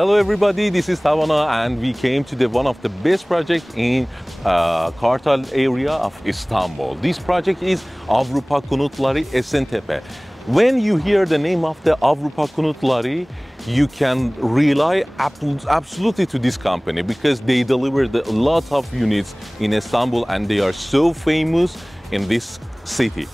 Hello everybody, this is Tavana and we came to the one of the best projects in uh, Kartal area of Istanbul. This project is Avrupa Konutları Esentepe. When you hear the name of the Avrupa Konutları, you can rely absolutely to this company because they deliver a lot of units in Istanbul and they are so famous in this city.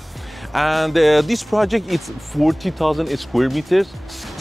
And uh, this project is 40,000 square meters.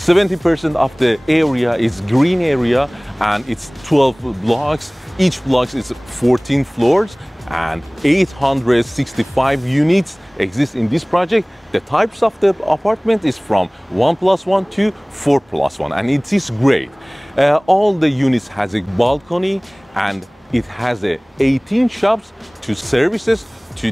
70% of the area is green area and it's 12 blocks. Each block is 14 floors and 865 units exist in this project. The types of the apartment is from 1 plus 1 to 4 plus 1 and it is great. Uh, all the units has a balcony and it has a 18 shops to services to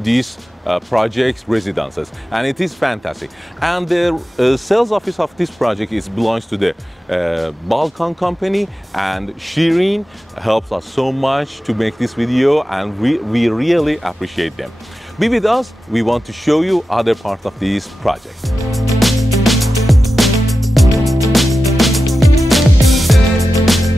these uh, projects, residences, and it is fantastic. And the uh, sales office of this project is belongs to the uh, Balkan company, and Shirin helps us so much to make this video, and we, we really appreciate them. Be with us, we want to show you other parts of this project.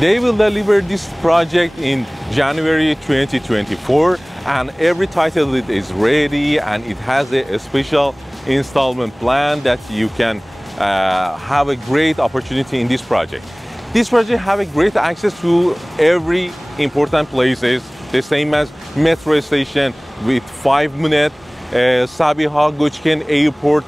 They will deliver this project in January 2024 and every title is ready and it has a, special installment plan that you can uh, have a great opportunity in this project. This project have a great access to every important places, the same as metro station with five minute, uh, Sabiha Gökçen Airport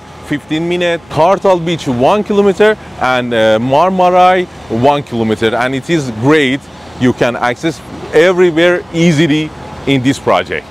15 minutes, Kartal Beach 1 kilometer and uh, Marmaray 1 kilometer and it is great. You can access everywhere easily in this project.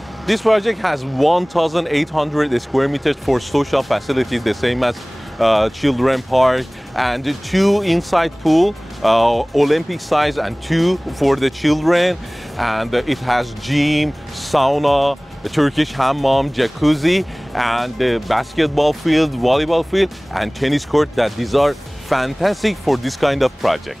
This project has 1,800 square meters for social facilities, the same as uh, children park and two inside pool, uh, Olympic size and two for the children. And it has gym, sauna, the Turkish hammam, jacuzzi, and the basketball field, volleyball field, and tennis court that these are fantastic for this kind of project.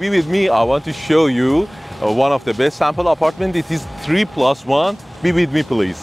Be with me, I want to show you uh, one of the best sample apartment. It is 3 plus 1. Be with me, please.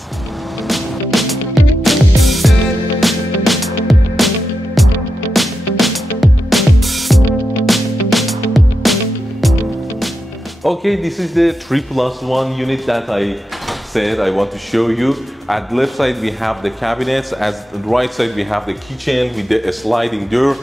Okay, this is the 3 plus 1 unit that I said I want to show you. At left side we have the cabinets, At the right side we have the kitchen with the sliding door.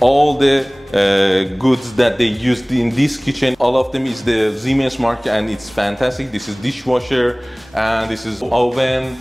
All the uh, goods that they used in this kitchen, all of them is the Siemens mark and it's fantastic. This is dishwasher and this is oven,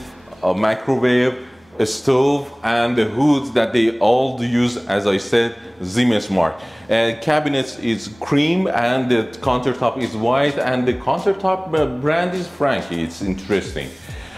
microwave, a stove and the hoods that they all use as I said Siemens mark. Uh, cabinets is cream and the countertop is white and the countertop uh, brand is Franke. It's interesting.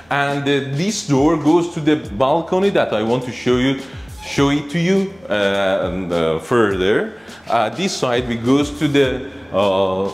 And uh, this door goes to the balcony that I want to show you, show it to you uh, and, uh, further. Uh, this side we goes to the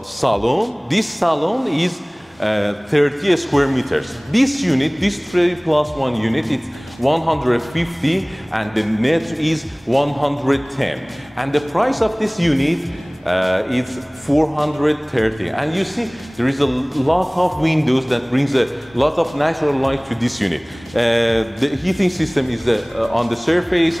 salon. This salon is 30 square meters. This unit, this 3 plus 1 unit, it's 150 and the net is 110 and the price of this unit uh, is 430 and you see there is a lot of windows that brings a lot of natural light to this unit. Uh, the heating system is uh, on the surface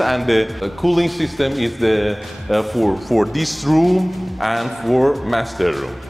and the uh, cooling system is the uh, for for this room and for master room.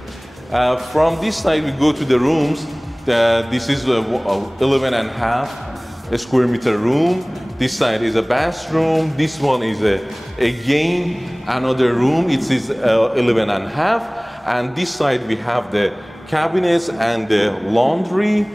Uh, from this side we go to the rooms. This is 11 and a half square meter room. This side is a bathroom. This one is a, again another room. It is uh, 11 and a half. And this side we have the cabinets and the laundry.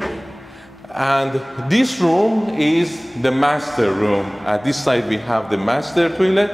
And this room is the master room. At this side we have the master toilet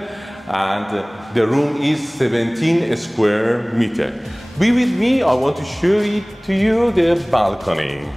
and the room is 17 square meter. Be with me, I want to show it to you the balcony.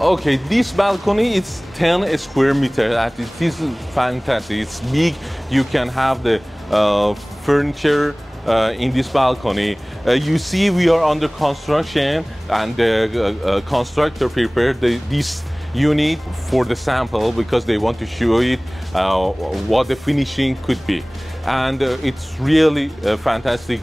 Okay, this balcony is 10 square meter it is fantastic. It's big. You can have the uh, furniture uh, in this balcony. Uh, you see we are under construction and the uh, uh, constructor prepared the, this unit for the sample because they want to show it uh, what the finishing could be. And it's really fantastic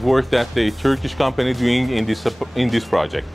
work that the Turkish company doing in this, in this project.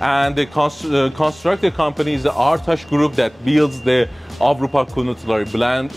And the const- uh, constructor company is the Artash Group that builds the Avrupa Konutları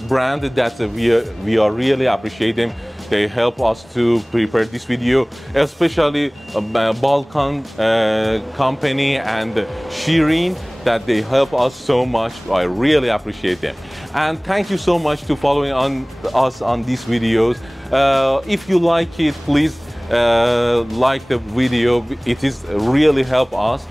brand, that we are, we are really appreciating. Them. They help us to prepare this video, especially um, uh, Balkan uh, company and Shirin that they help us so much. I really appreciate them. And thank you so much to following on us on these videos. Uh, if you like it, please uh, like the video. It is really help us.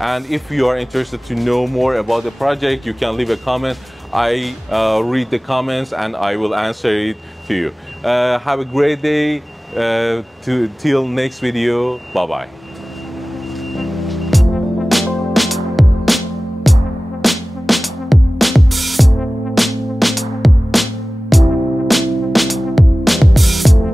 And if you are interested to know more about the project, you can leave a comment. I uh, read the comments and I will answer it to you. Uh, have a great day. Uh, to, till next video. Bye bye.